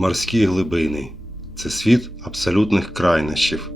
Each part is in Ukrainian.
Морські глибини це світ абсолютних крайнощів.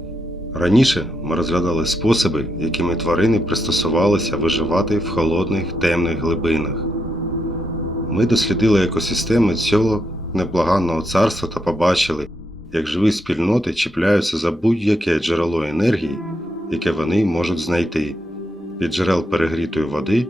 Раніше ми розглядали способи, якими тварини пристосувалися виживати в холодних темних глибинах. Ми дослідили екосистеми цього неблаганного царства та побачили, як живі спільноти чіпляються за будь-яке джерело енергії, яке вони можуть знайти від джерел перегрітої води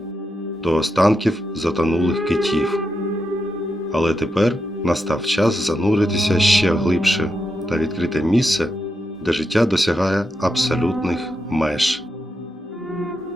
до останків затонулих китів. Але тепер настав час зануритися ще глибше та відкрити місце, де життя досягає абсолютних меж.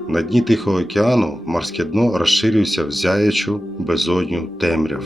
На дні Тихого океану морське дно розширюється в зяячу безодню темряв,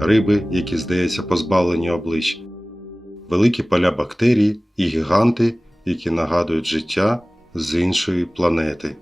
риби, які, здається, позбавлені облич, великі поля бактерій і гіганти, які нагадують життя з іншої планети.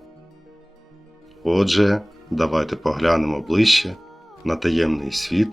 Отже, давайте поглянемо ближче на таємний світ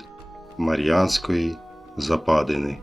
Маріанської Западини.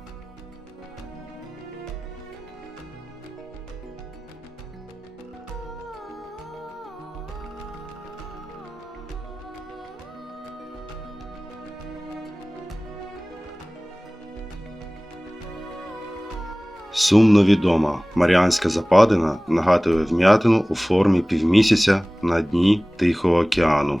Сумно відома Маріанська Западина нагадує вм'ятину у формі півмісяця на дні Тихого океану.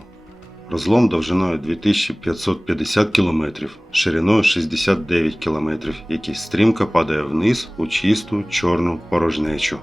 Розлом довжиною 2550 км, шириною 69 км, який стрімко падає вниз у чисту чорну порожнечу.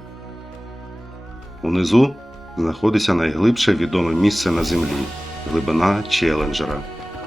Унизу знаходиться найглибше відоме місце на землі глибина Челенджера,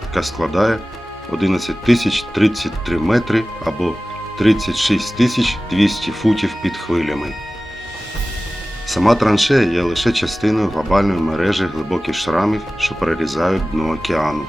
яка складає 11 033 метри або 36 200 футів під хвилями. Сама траншея є лише частиною глобальної мережі глибоких шрамів, що перерізають дно океану.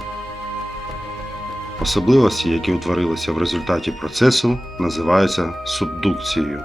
Особливості, які утворилися в результаті процесу, називаються субдукцією.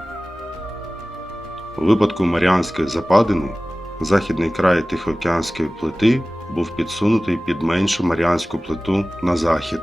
У випадку Маріанської западини західний край Тихоокеанської плити був підсунутий під меншу Маріанську плиту на захід,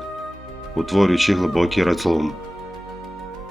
утворюючи глибокий розлом.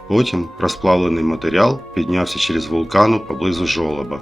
Потім розплавлений матеріал піднявся через вулкану поблизу жолоба,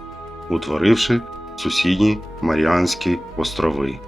утворивши сусідні Маріанські острови.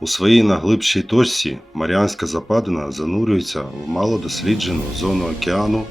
У своїй наглибшій точці Маріанська Западина занурюється в малодосліджену зону океану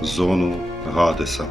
зону Гадеса,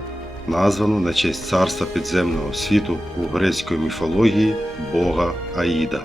названу на честь царства підземного світу у грецької міфології бога Аїда.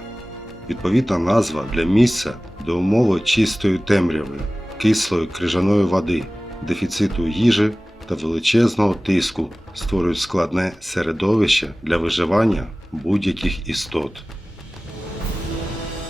Відповідна назва для місця, де умови чистої темряви, кислої крижаної води, дефіциту їжі та величезного тиску створюють складне середовище для виживання будь-яких істот.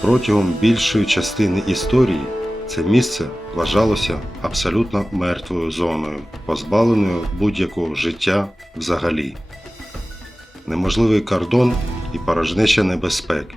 Протягом більшої частини історії це місце вважалося абсолютно мертвою зоною, позбавленою будь-якого життя взагалі. Неможливий кордон і порожнеча небезпек,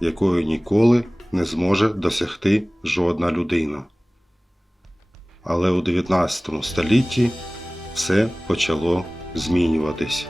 якої ніколи не зможе досягти жодна людина. Але у 19 столітті все почало змінюватись.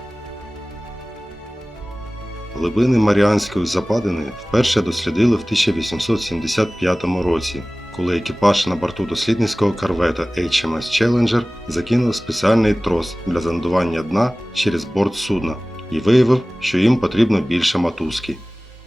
Глибини Маріанської Западини вперше дослідили в 1875 році, коли екіпаж на борту дослідницького корвета HMS Challenger закинув спеціальний трос для зондування дна через борт судна і виявив, що їм потрібно більше мотузки.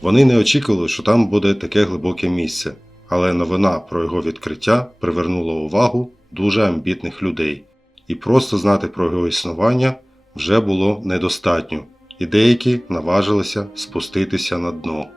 Вони не очікували, що там буде таке глибоке місце, але новина про його відкриття привернула увагу дуже амбітних людей, і просто знати про його існування вже було недостатньо, і деякі наважилися спуститися на дно.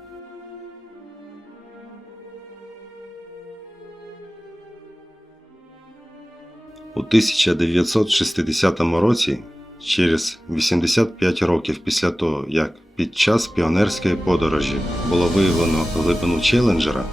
У 1960 році, через 85 років після того, як під час піонерської подорожі було виявлено глибину Челенджера,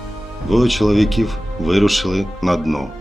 двоє чоловіків вирушили на дно.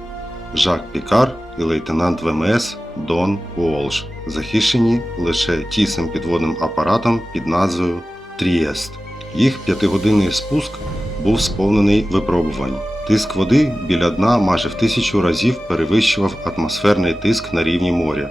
Жак Пікар і лейтенант ВМС Дон Уолш, захищені лише тісним підводним апаратом під назвою Трієст. Їх п'ятигодинний спуск був сповнений випробувань. Тиск води біля дна майже в тисячу разів перевищував атмосферний тиск на рівні моря.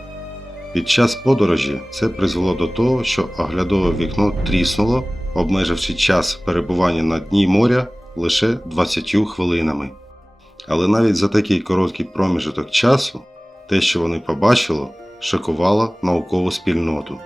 Під час подорожі це призвело до того, що оглядове вікно тріснуло, обмеживши час перебування на дні моря лише 20 хвилинами. Але навіть за такий короткий проміжок часу те, що вони побачили, шокувало наукову спільноту.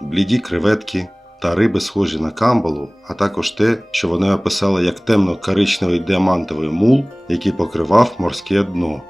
Бліді креветки, та риби, схожі на камбалу, а також те, що вони описали як темно-коричневий діамантовий мул, який покривав морське дно.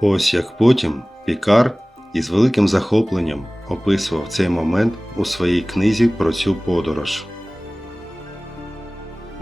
Ось як потім Пікар із великим захопленням описував цей момент у своїй книзі про цю подорож.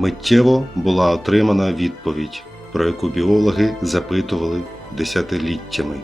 Миттєво була отримана відповідь, про яку біологи запитували десятиліттями.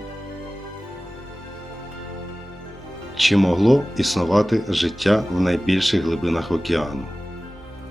Чи могло існувати життя в найбільших глибинах океану?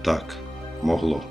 Так, могло.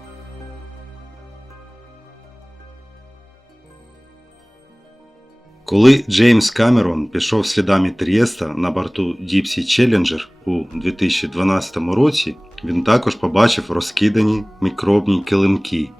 Коли Джеймс Камерон пішов слідами Трієста на борту Діпсі Челленджер у 2012 році, він також побачив розкидані мікробні килимки,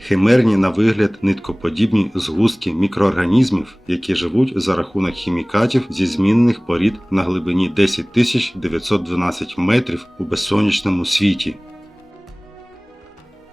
химерні на вигляд ниткоподібні згустки мікроорганізмів, які живуть за рахунок хімікатів зі змінених порід на глибині 10 912 метрів у безсонячному світі.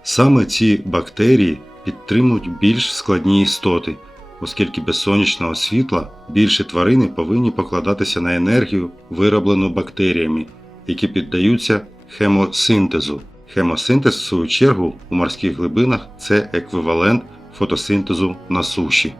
Саме ці бактерії підтримують більш складні істоти, оскільки без сонячного світла більші тварини повинні покладатися на енергію, вироблену бактеріями, які піддаються хемосинтезу. Хемосинтез, в свою чергу, у морських глибинах це еквівалент фотосинтезу на суші.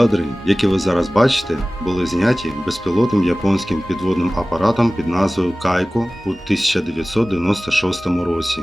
Кадри, які ви зараз бачите, були зняті безпілотним японським підводним апаратом під назвою Кайко у 1996 році.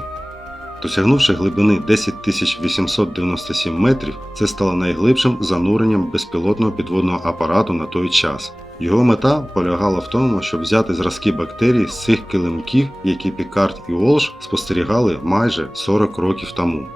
Досягнувши глибини 10 897 метрів, це стало найглибшим зануренням безпілотного підводного апарату на той час. Його мета полягала в тому, щоб взяти зразки бактерій з цих килимків, які Пікард і Волш спостерігали майже 40 років тому.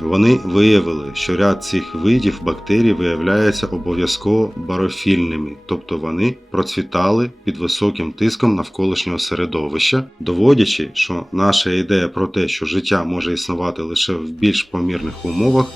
Вони виявили, що ряд цих видів бактерій виявляється обов'язково барофільними, тобто вони процвітали під високим тиском навколишнього середовища, доводячи, що наша ідея про те, що життя може існувати лише в більш помірних умовах,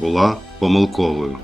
була помилковою.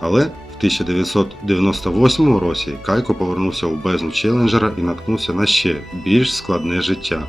Але в 1998 році Кайко повернувся у бездну Челленджера і наткнувся на ще більш складне життя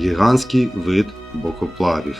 гігантський вид бокоплавів.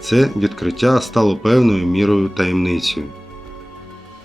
Це відкриття стало певною мірою таємницею.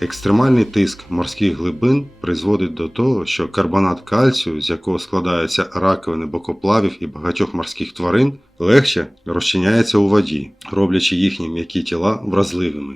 Екстремальний тиск морських глибин призводить до того, що карбонат кальцію, з якого складаються раковини бокоплавів і багатьох морських тварин, легше розчиняється у воді, роблячи їхні м'які тіла вразливими.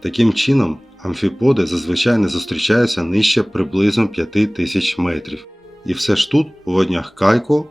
Таким чином, амфіподи зазвичай не зустрічаються нижче приблизно 5000 метрів. І все ж тут, у воднях Кайко,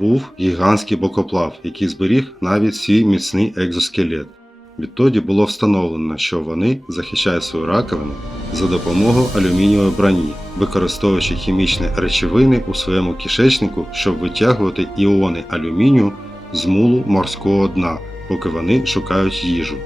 був гігантський бокоплав, який зберіг навіть свій міцний екзоскелет. Відтоді було встановлено, що вони захищають свою раковину за допомогою алюмінієвої броні, використовуючи хімічні речовини у своєму кишечнику, щоб витягувати іони алюмінію з мулу морського дна, поки вони шукають їжу.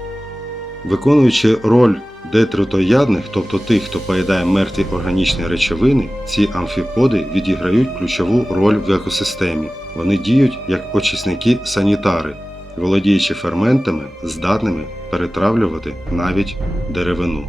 Виконуючи роль детритоядних, тобто тих, хто поїдає мертві органічні речовини, ці амфіподи відіграють ключову роль в екосистемі. Вони діють як очисники санітари, володіючи ферментами, здатними перетравлювати навіть деревину.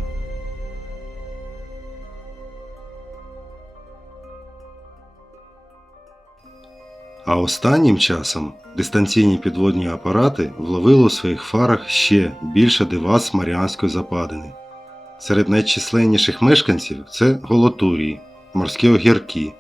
А останнім часом дистанційні підводні апарати вловили у своїх фарах ще більше дивас Маріанської западини. Серед найчисленніших мешканців це голотурії, морські огірки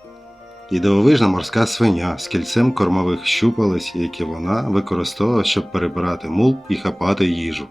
і дивовижна морська свиня з кільцем кормових щупалець, які вона використовувала, щоб перебирати мул і хапати їжу.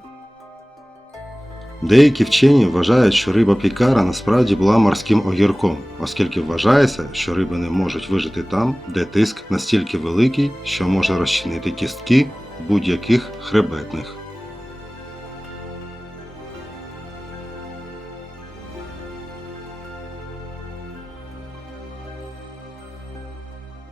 Деякі вчені вважають, що риба пікара насправді була морським огірком, оскільки вважається, що риби не можуть вижити там, де тиск настільки великий, що може розчинити кістки будь-яких хребетних.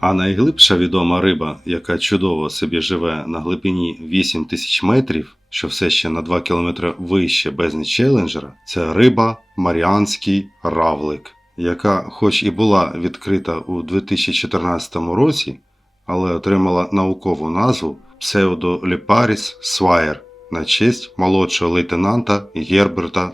А найглибша відома риба, яка чудово собі живе на глибині 8 тисяч метрів, що все ще на 2 км вище бездні Челленджера, це риба Маріанський равлик, яка, хоч і була відкрита у 2014 році, але отримала наукову назву Pseudoliparis swire на честь молодшого лейтенанта Герберта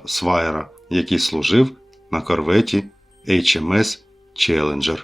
Свайера, який служив на корветі HMS Challenger.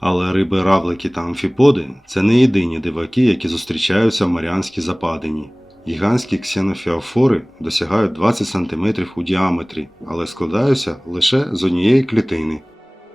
Але риби, равлики та амфіподи це не єдині диваки, які зустрічаються в Маріанській западині. Гігантські ксенофіофори досягають 20 см у діаметрі, але складаються лише з однієї клітини.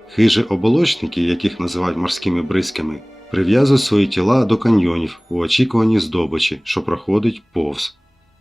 Хижі оболочники, яких називають морськими бризками, прив'язують свої тіла до каньйонів у очікуванні здобичі, що проходить повз.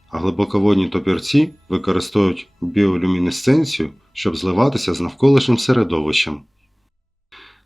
А глибоководні топірці використовують біолюмінесценцію, щоб зливатися з навколишнім середовищем.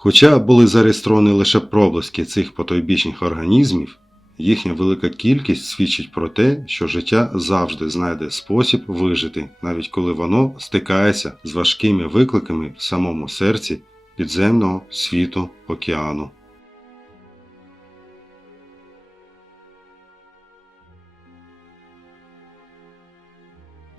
Хоча були зареєстровані лише проблиски цих потойбічних організмів, їхня велика кількість свідчить про те, що життя завжди знайде спосіб вижити, навіть коли воно стикається з важкими викликами в самому серці підземного світу океану.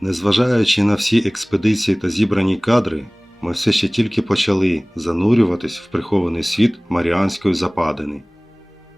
Незважаючи на всі експедиції та зібрані кадри, ми все ще тільки почали занурюватись в прихований світ Маріанської западини.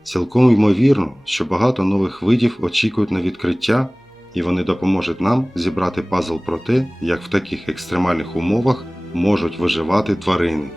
Цілком ймовірно, що багато нових видів очікують на відкриття, і вони допоможуть нам зібрати пазл про те, як в таких екстремальних умовах можуть виживати тварини.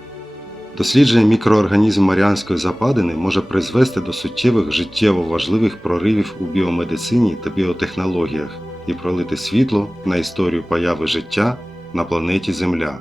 Дослідження мікроорганізмів Маріанської западини може призвести до суттєвих життєво важливих проривів у біомедицині та біотехнологіях і пролити світло на історію появи життя на планеті Земля.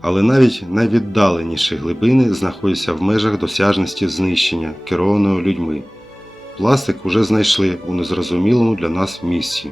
Але навіть найвіддаленіші глибини знаходяться в межах досяжності знищення, керованого людьми. Пластик уже знайшли у незрозумілому для нас місці.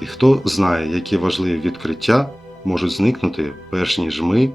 І хто знає, які важливі відкриття можуть зникнути, перш ніж ми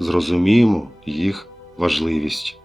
зрозуміємо їх важливість.